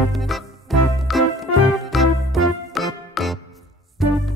Thank you.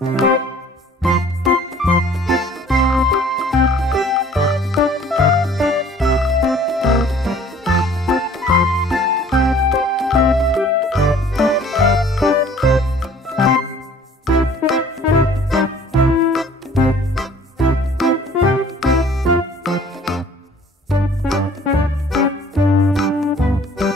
Bye.